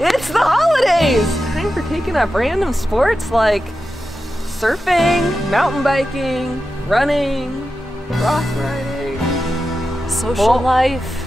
it's the holidays! Time for taking up random sports like surfing, mountain biking, running, cross riding. Social Well- life?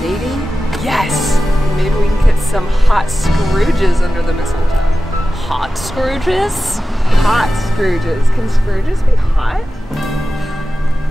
Dating? Yes! Maybe we can get some hot Scrooges under the mistletoe. Hot Scrooges? Hot Scrooges. Can Scrooges be hot?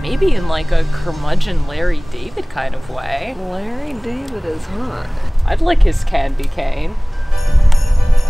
Maybe in like a curmudgeon Larry David kind of way. Larry David is hot. I'd like his candy cane.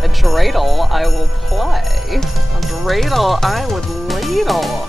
A dreidel I will play. A dreidel, I would ladle.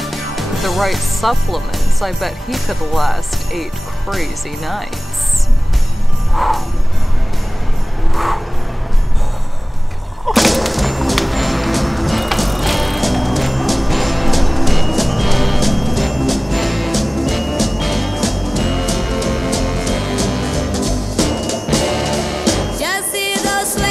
With the right supplements, I bet he could last eight crazy nights.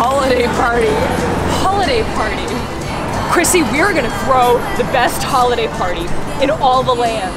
Holiday party. Holiday party. Chrissy, we're gonna throw the best holiday party in all the land.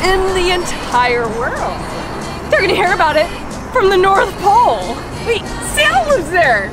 In the entire world. They're gonna hear about it from the North Pole. Wait, Santa lives there.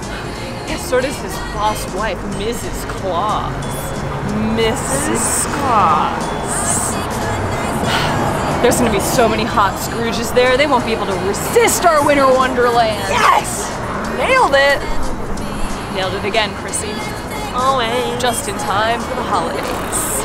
Yes, so does his boss wife, Mrs. Claus. Mrs. Claus. There's gonna be so many hot Scrooges there, they won't be able to resist our winter wonderland. Yes! Nailed it! Nailed it again, Chrissy. Always. Just in time for the holidays.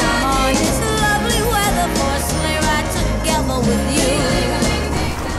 Come on, it's lovely weather for a sleigh ride together with you.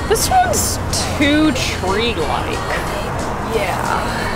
This one's too tree-like. Yeah.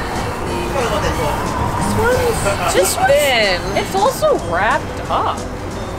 This one's just thin. It's also wrapped up.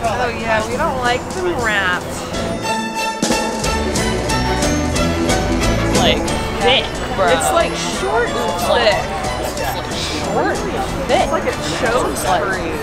Oh yeah, we don't like them wrapped. Like thick, bro. It's like short and thick. short and thick. It's like a choke tree.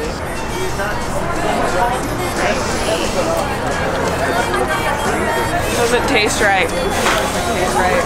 Doesn't taste right. Doesn't taste right.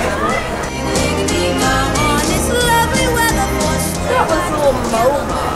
Come on, it's lovely weather for a sleigh That was a little momo.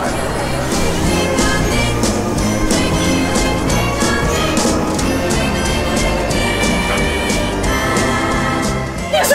This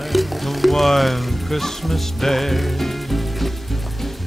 a. Hawaiian Christmas day.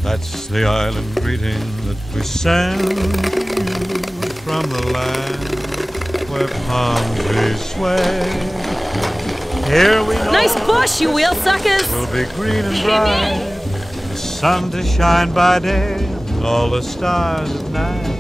That's the island greeting that we send you from the land where palm trees sway. Here we Nice bush, you wheel suckers! will be green and bright. The sun to shine by day, and all the stars at night.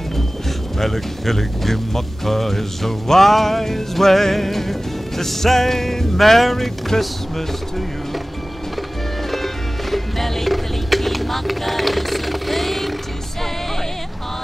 Mele Kalikimaka is a wise way to say Merry Christmas to you.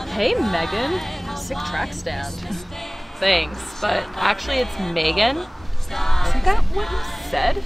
Hey, Megan. Sick track stand. Thanks, but actually it's Megan. Isn't that what you said?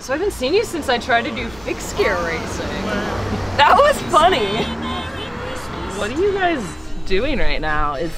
So I haven't seen you since I tried to do fixed gear racing. That was funny. What are you guys doing right now? Is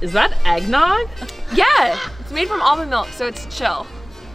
is that eggnog? Yeah, it's made from almond milk, so it's chill.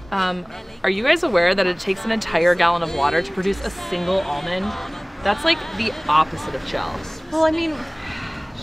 Um, are you guys aware that it takes an entire gallon of water to produce a single almond? That's like the opposite of chill. Well, I mean,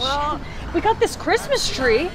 well, we got this Christmas tree.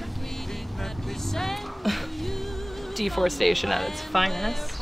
Deforestation at its finest.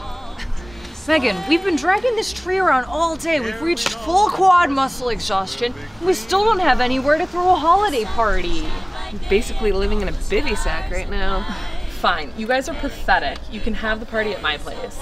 Megan, we've been dragging this tree around all day. We've reached full quad muscle exhaustion. We still don't have anywhere to throw a holiday party. I'm basically living in a bivy sack right now. Fine. You guys are pathetic. You can have the party at my place.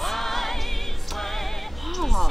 Oh.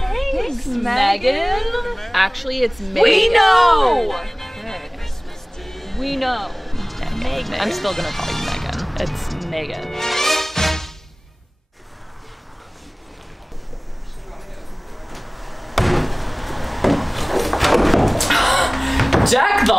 Thanks, Thanks Megan. Megan. Actually, it's Megan. We know. Okay. We know. Megan. Megan. I'm still gonna call you Megan. It's Megan. Jack the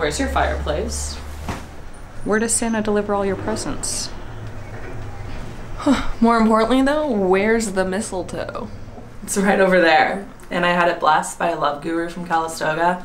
where's your fireplace? Where does Santa deliver all your presents? More importantly, though, where's the mistletoe? It's right over there. And I had it blessed by a love guru from Calistoga.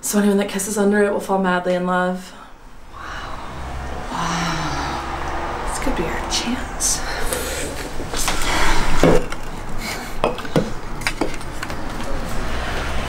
So anyone that kisses under it will fall madly in love. Wow. Wow. This could be our chance.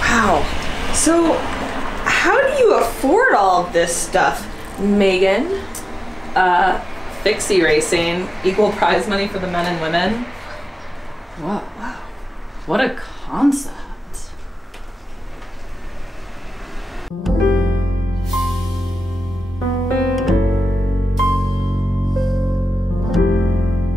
Wow. So, how do you afford all of this stuff? Megan, uh, Fixie Racing, equal prize money for the men and women. Whoa, what a concept.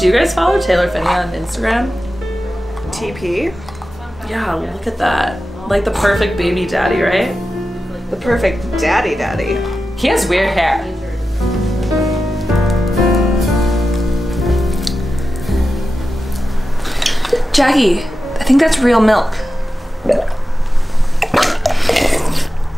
Do you guys follow Taylor Phinney on Instagram? TP? Yeah, look at that. Like the perfect baby daddy, right? The perfect daddy daddy. He has weird hair. Jackie, I think that's real milk.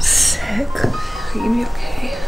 Sick. Are you gonna be okay?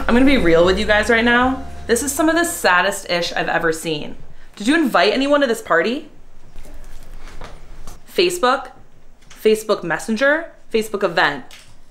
I'm gonna be real with you guys right now. This is some of the saddest ish I've ever seen. Did you invite anyone to this party? Facebook, Facebook Messenger, Facebook event,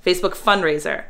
Facebook fundraiser,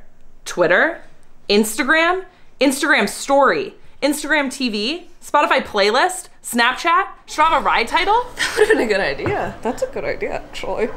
Twitter, Instagram, Instagram story, Instagram TV, Spotify playlist, Snapchat, Strava ride title. That would have been a good idea. That's a good idea, actually.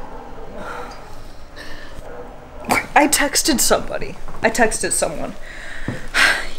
I texted somebody. I texted someone.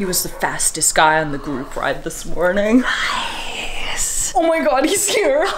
He was the fastest guy on the group ride this morning. Nice. Oh my god, he's here.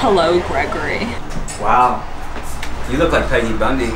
Hello, Gregory. Wow. You look like Peggy Bundy.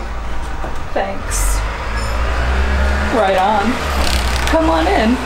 Thanks. Right on. Come on in.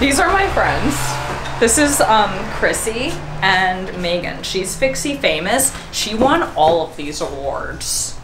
These are my friends. This is um Chrissy and Megan. She's Fixie famous. She won all of these awards.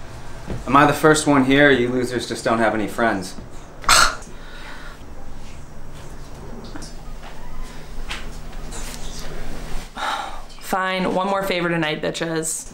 Am I the first one here? You losers just don't have any friends. Fine, one more favor tonight, bitches.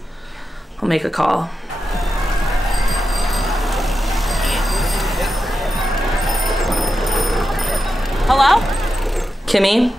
I'll make a call. Hello? Kimmy,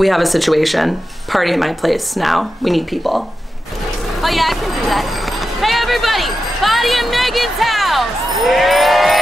we have a situation. Party at my place now. We need people. Oh yeah, I can do that. Hey everybody, body in Megan's house. Yeah!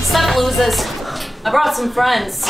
Sup, losers? I brought some friends.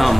Um.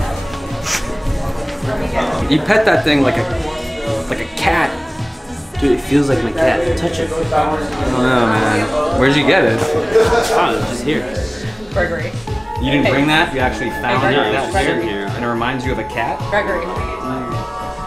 You pet that thing like a like a cat. Dude, it feels like my cat. Touch it. I don't know, man. Where'd you get it? Oh, it's just here. Gregory. You didn't bring that? You actually found it Gregory. that Gregory. here, and it reminds you of a cat? Gregory.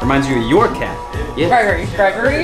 Reminds you of your cat. Yeah. Gregory. Gregory.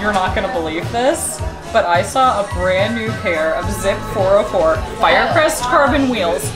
You're not gonna believe this, but I saw a brand new pair of Zipp 404 Firecrest carbon wheels.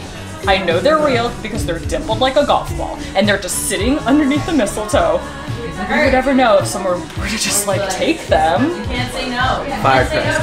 I know they're real because they're dimpled like a golf ball, and they're just sitting underneath the mistletoe. Who would ever know if someone were to just like take them? You can't say no. Firecrest.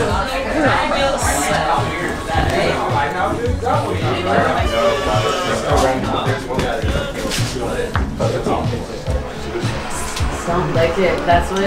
Sounds like it. That's what.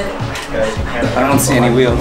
I don't see any wheels.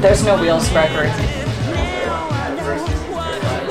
There's no wheels, Gregory.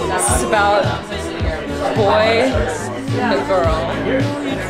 This is about boy and a girl.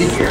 Too thirsty.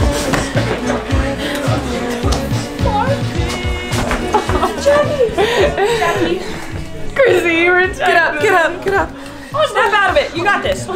Chrissy, you were Get up, get up, get up. Oh, snap out of it. You got this.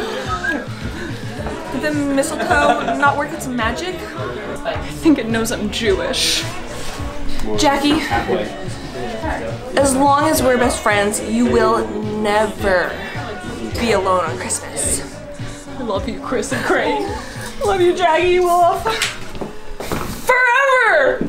Did the mistletoe not work its magic? I think it knows I'm Jewish. Jackie, as long as we're best friends, you will never be alone on Christmas. I love you, Chrissy Crane. Love you, Jackie Wolfe. Forever!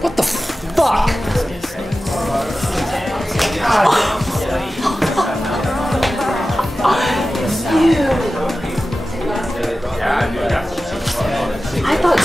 What the fuck?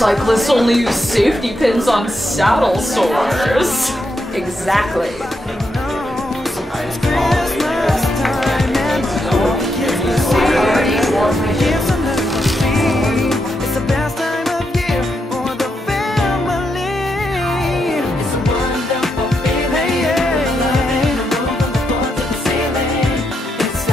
Cyclists only use safety pins on saddle sores. Exactly.